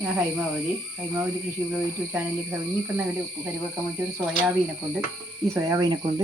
ഞാൻ ഹൈമാവതി. ഹൈമാവതി കൃഷി യൂട്യൂബ് ചാനലിലേക്ക് ഇനിയിപ്പം ഒരു കറി വെക്കാൻ വേണ്ടി ഒരു സോയാബീനെ കൊണ്ട് ഈ സോയാബീനെ കൊണ്ട്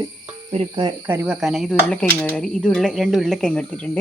ഒരു ക- കറി വെക്കാനായി ഇത് ഉരുളക്കിഴങ്ങ് കറി. ഇത് ഉരുള രണ്ട് ഉരുളക്കിഴങ്ങ് എടുത്തിട്ടുണ്ട്.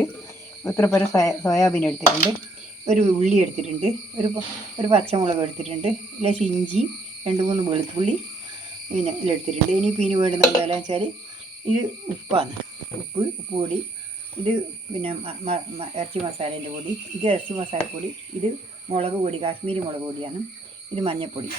എത്ര പേരെ സോയ സോയാബീൻ എടുത്തിട്ടുണ്ട്. ഒരു ഉള്ളി എടുത്തിട്ടുണ്ട്. ഒരു ഒരു പച്ചമുളക് എടുത്തിട്ടുണ്ട്. ലേശം ഇഞ്ചി. രണ്ട് മൂന്ന് വെളുത്തുള്ളി പിന്നെ എടുത്തിട്ടുണ്ട് ഇനിയിപ്പോൾ ഇനി വേണ്ടുന്ന എന്താണെന്ന് വെച്ചാൽ ഇത് ഉപ്പാണ്. ഉപ്പ് ഉപ്പ് പൊടി ഇത് പിന്നെ ഇറച്ചി മസാലേന്റെ പൊടി ഇത് ഇറച്ചി മസാലപ്പൊടി ഇത് മുളക് പൊടി കാശ്മീരി മുളക് പൊടിയാണ് ഇത് മഞ്ഞൾപ്പൊടി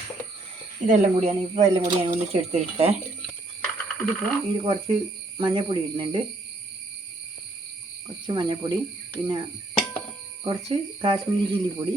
ഇതെല്ലാം കൂടിയാണ് ഇപ്പോൾ എല്ലാം കൂടി ഞാൻ ഒന്നിച്ചെടുത്തിട്ടേ ഇതിപ്പോൾ ഇത് കുറച്ച് മഞ്ഞൾപ്പൊടി ഇടുന്നുണ്ട്. കുറച്ച് മഞ്ഞൾപ്പൊടി പിന്നെ കുറച്ച് കാശ്മീരി ചില്ലി പൊടി.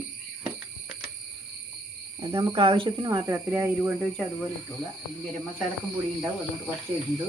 അത് നമുക്ക് ആവശ്യത്തിന് മാത്രം അത്ര ഇരുപത് വെച്ചാൽ അതുപോലെ ഇട്ടുള്ളൂ ഗരം മസാലക്കും പൊടി ഉണ്ടാവും അതുകൊണ്ട് കുറച്ച് ഇട്ടുണ്ട്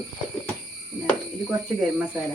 പിന്നെ ഇത് കുറച്ച് ഗരം മസാല.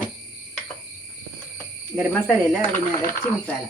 ഗരം മസാലയല്ല പിന്നെ ഇറച്ചി മസാല.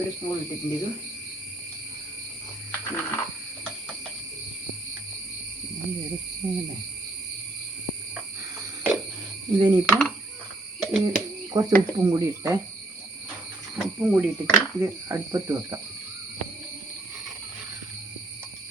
ഒരു സ്പൂൺ ഇട്ടിട്ടുണ്ട് ഇത്. ഇതിനിപ്പം കുറച്ച് ഉപ്പും കൂടി ഇട്ടേ. ഉപ്പും കൂടി ഇട്ടിട്ട് ഇത് അടുപ്പത്ത് വെക്കാം.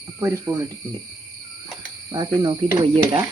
അപ്പോൾ ഒരു സ്പൂൺ ഇട്ടിട്ടുണ്ട്. ബാക്കി നോക്കിയിട്ട് വയ്യ ഇടാം.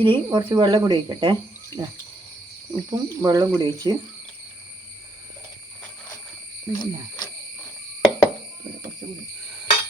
ഇനി കുറച്ച് വെള്ളം കൂടി ഒഴിക്കട്ടെ. ഉപ്പും വെള്ളം കൂടി ഒഴിച്ച്.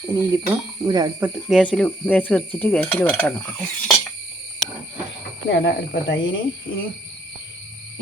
ഇനി ഇതിപ്പോൾ ഒരു അടുപ്പത്ത് ഗ്യാസിൽ ഗ്യാസ് വെച്ചിട്ട് ഗ്യാസിൽ വെക്കാൻ നോക്കട്ടെ. ഇതാണ് അടുപ്പത്തായി. ഇനി ഇനി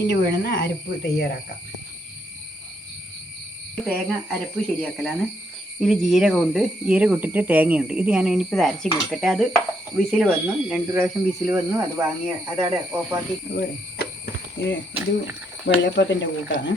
ഇനി വേണമെന്ന് അരപ്പ് തയ്യാറാക്കാം. തേങ്ങ അരപ്പ് ശരിയാക്കലാണ് ഇതിൽ ജീരകമുണ്ട് ജീരകം ഇട്ടിട്ട് തേങ്ങയുണ്ട്. ഇത് ഞാൻ ഇനിയിപ്പോൾ അരച്ച് കൊടുക്കട്ടെ അത് വിസിൽ വന്നു. രണ്ട് പ്രാവശ്യം വിസിൽ വന്നു. അത് വാങ്ങിയ അതവിടെ ഓഫാക്കി. ഇത് വെള്ളപ്പത്തിന്റെ കൂട്ടാണ്.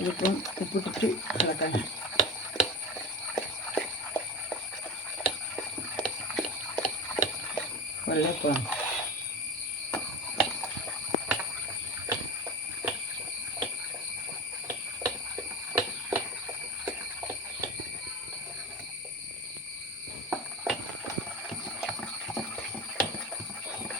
ഇതിപ്പം ഉപ്പിട്ടിട്ട് കിടക്കാൻ വെള്ളയപ്പം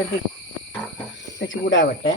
എടുത്ത് ചൂടാവട്ടെ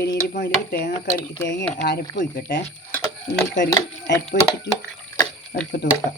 ഇനിയിപ്പോൾ ഇതിൽ കറി തേങ്ങ അരപ്പ് വയ്ക്കട്ടെ. ഈ കറി അരപ്പ് വെച്ചിട്ട് അടുപ്പത്ത് വെക്കാം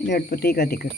ഇത് അടുപ്പത്തേക്ക് കത്തിക്കും.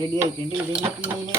റെഡി ആയിട്ടുണ്ട്. ഇതിന് പിന്നെ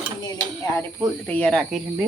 അരപ്പ് തയ്യാറാക്കിയിട്ടുണ്ട്.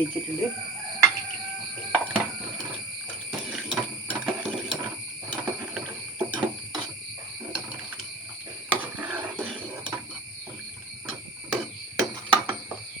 അരപ്പിൽ വെച്ചിട്ടുണ്ട്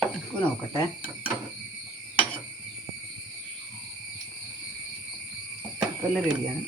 ഉപ്പ് നോക്കട്ടെ എല്ലാം റെഡിയാണ്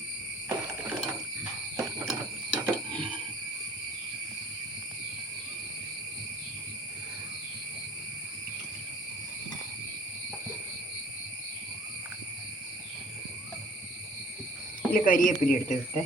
ഇതിൽ കരിയേപ്പില എടുത്ത് കിട്ടെ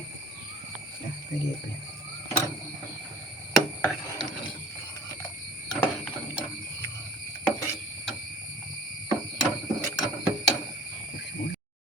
കരിയേപ്പില.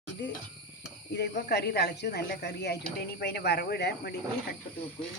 ഇത് ഇതിപ്പോൾ കറി തിളച്ചു നല്ല കറി ആയിട്ടുണ്ട്. ഇനിയിപ്പോൾ അതിന്റെ വറവിടാൻ വേണ്ടിയിട്ട് അടുപ്പത്ത് വെക്കും.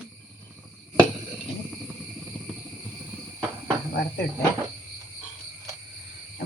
വറുത്തിട്ടെ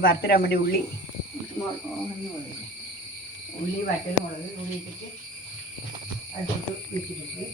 വറുത്തിടാൻ വേണ്ടി ഉള്ളി. ഉള്ളി വറ്റൽ മുളക് ഉള്ളി ഇട്ടിട്ട് അടുത്തിട്ട് വെച്ചിട്ടുണ്ട്.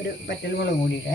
ഒരു വറ്റൽ മുളക് കൂടിയിട്ടേ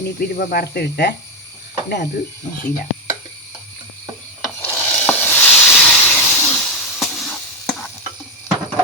ഇനിയിപ്പോൾ ഇതിപ്പോൾ വറുത്തെടുത്ത് പിന്നെ അത് നോക്കില്ല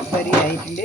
കറി ആയിട്ടുണ്ട്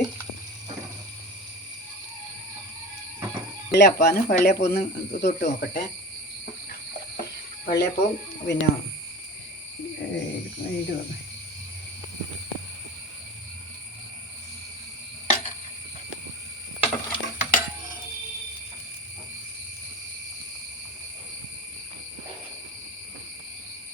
വെള്ളയപ്പാന്ന് വെള്ളയപ്പം ഒന്ന് തൊട്ട് നോക്കട്ടെ. വെള്ളയപ്പവും പിന്നെ ഇത്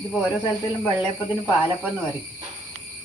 ഇതിപ്പോൾ ഓരോ സ്ഥലത്തിലും വെള്ളയപ്പത്തിന് പാലപ്പം എന്ന് പറയും.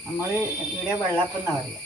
നമ്മൾ ഇവിടെ വെള്ളപ്പം എന്നാണ് പറയുക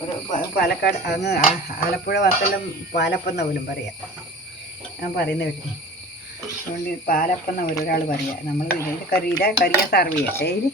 ഒരു പാലക്കാട് ആ- ആലപ്പുഴ ഭാഗത്തെല്ലാം പാലപ്പം എന്നാ പോലും പറയാം. ഞാൻ പറയുന്ന കേട്ടി. അതുകൊണ്ട് പാലപ്പം എന്നാ ഒരാൾ പറയുക നമ്മൾ ഇതിന്റെ കറി ഇതാ കറിയാ സർവ് ചെയ്യാം. ഏത്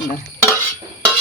എന്താ?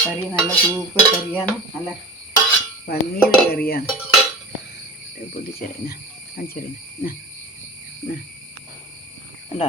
കറി നല്ല സൂപ്പർ കറിയാണ്. നല്ല ഭംഗിയുള്ള കറിയാണ്. പൊട്ടിച്ചേരാ കാണിച്ചേരാ കണ്ടാ?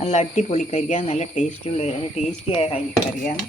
നല്ല അടിപൊളി കറിയാണ് നല്ല ടേസ്റ്റുള്ള നല്ല ടേസ്റ്റിയായ കറി കറിയാണ്.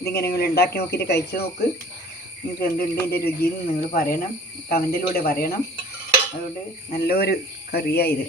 ഇതിങ്ങനെ നിങ്ങൾ ഉണ്ടാക്കി നോക്കിയിട്ട് കഴിച്ച് നോക്ക്. നിങ്ങൾക്ക് എന്തുണ്ട് ഇതിന്റെ രുചിയെന്ന് നിങ്ങൾ പറയണം. കമന്റിലൂടെ പറയണം. അതുകൊണ്ട് നല്ലൊരു കറിയാണ്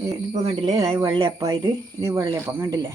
ഇതിപ്പോൾ കണ്ടില്ലേ? അതായത് വെള്ളയപ്പം ഇത്. ഇത് വെള്ളയപ്പം കണ്ടില്ലേ?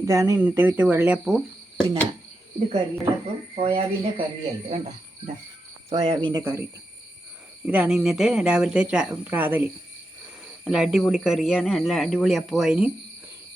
ഇതാണ് ഇന്നത്തെ വിറ്റ് വെള്ളയപ്പവും. പിന്നെ ഇത് കറി വെള്ളപ്പം സോയാബീന്റെ കറിയായത് കണ്ടോ? ഇതാ സോയാബീന്റെ കറി. ഇതാണ് ഇന്നത്തെ രാവിലത്തെ പ്രാതലി. നല്ല അടിപൊളി കറിയാണ്. നല്ല അടിപൊളി അപ്പം അതിന്.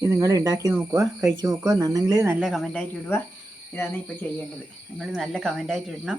ഇത് നിങ്ങൾ ഉണ്ടാക്കി നോക്കുക കഴിച്ച് നോക്കുക. നന്നെങ്കിൽ നല്ല കമന്റായിട്ട് ഇടുക. ഇതാണ് ഇപ്പോൾ ചെയ്യേണ്ടത് നിങ്ങൾ നല്ല കമന്റായിട്ട് ഇടണം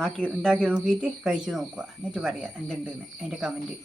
ആക്കി ഉണ്ടാക്കി നോക്കിയിട്ട് കഴിച്ച് നോക്കുക എന്നിട്ട് പറയാം എന്തുണ്ടെന്ന് അതിന്റെ കമന്റ്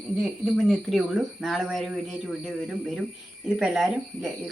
ഇത് ഇത് പിന്നെ ഇത്രയേ ഉള്ളൂ നാളെ വേറെ വീഡിയോ ആയിട്ട് വീണ്ടും വരും വരും ഇതിപ്പോൾ എല്ലാവരും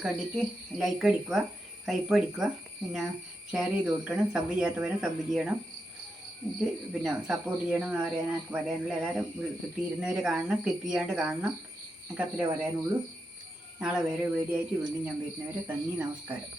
കണ്ടിട്ട് ലൈക്ക് അടിക്കുക ഹൈപ്പ് അടിക്കുക പിന്നെ ഷെയർ ചെയ്ത് കൊടുക്കണം സബ് ചെയ്യാത്തവരും സബ് ചെയ്യണം എന്നിട്ട് പിന്നെ സപ്പോർട്ട് ചെയ്യണം എന്ന് പറയാൻ പറയാനുള്ളൂ എല്ലാവരും തീരുന്നവരെ കാണണം സ്കിപ്പ് ചെയ്യാണ്ട് കാണണം എനിക്ക് അത്രേ പറയാനുള്ളൂ നാളെ വേറെ വീഡിയോ ആയിട്ട് വീണ്ടും ഞാൻ വരുന്നവരെ നന്ദി നമസ്കാരം.